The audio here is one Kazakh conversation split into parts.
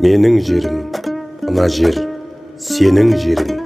менің жерім мына жер сенің жерің.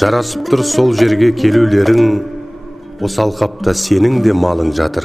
Жарасып тұр сол жерге келулерің осы алқапта сенің де малың жатыр.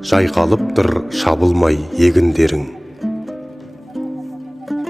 Жайқалып тұр шабылмай егіндерің.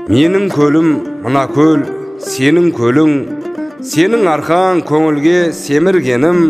Менің көлім мына көл сенің көлің. Сенің арқаң көңілге семіргенім.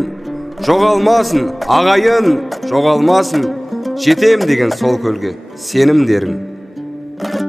Жоғалмасын ағайын жоғалмасын. Жетем деген сол көлге сенімдерің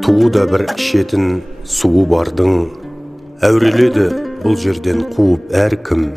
туы да бір ішетін суы бардың. Әуреледі бұл жерден қуып әркім.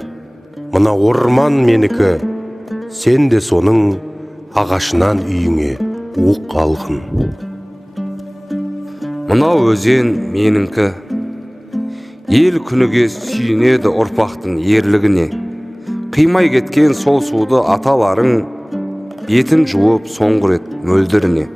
Мына орман менікі сен де соның ағашынан үйіңе уық алғын мынау өзен меніңкі ел күніге сүйінеді ұрпақтың ерлігіне. Қимай кеткен сол суды аталарың бетін жуып соңғы рет мөлдіріне.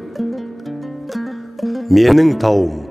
Менің тауым.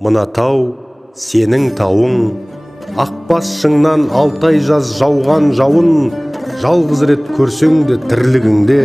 Мына тау сенің тауың. Ақбас шыңнан алтай жаз жауған жауын жалғыз рет көрсең де тірлігіңде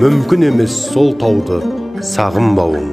мүмкін емес сол тауды сағынбауың.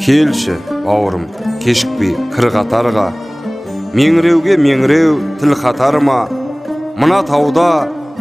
Келші бауырым кешікпей кір қатарға. Меңіреуге меңіреу тіл қатарыма. Мына тауда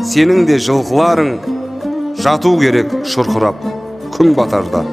сенің де жылқыларың. Жату керек шұрқырап күн батарда.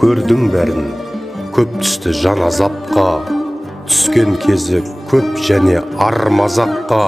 Көрдің бәрін. Көп түсті жан азапқа. Түскен кезі көп және ар мазаққа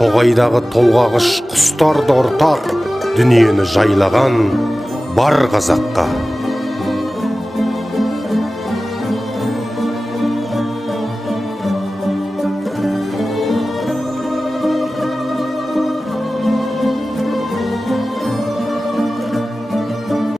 тоғайдағы толғағыш құстар да ортақ. Дүниені жайлаған бар қазаққа.